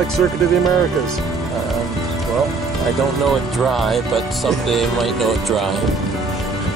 Great Circuit of the Americas? Um, well, I don't know it dry, but someday I might know it dry.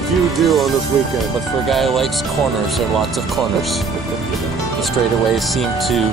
Few do on this weekend. But for a guy who likes corners, there are lots of corners. The straightaways seem to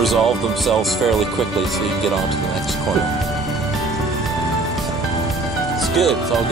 resolve themselves fairly quickly, so you can get on to the next corner. It's good. It's all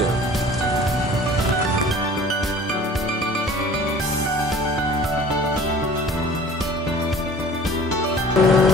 good.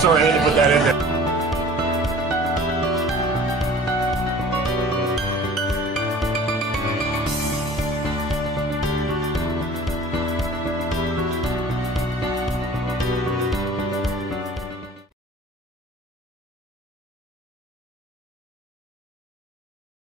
Sorry, I to put that in there.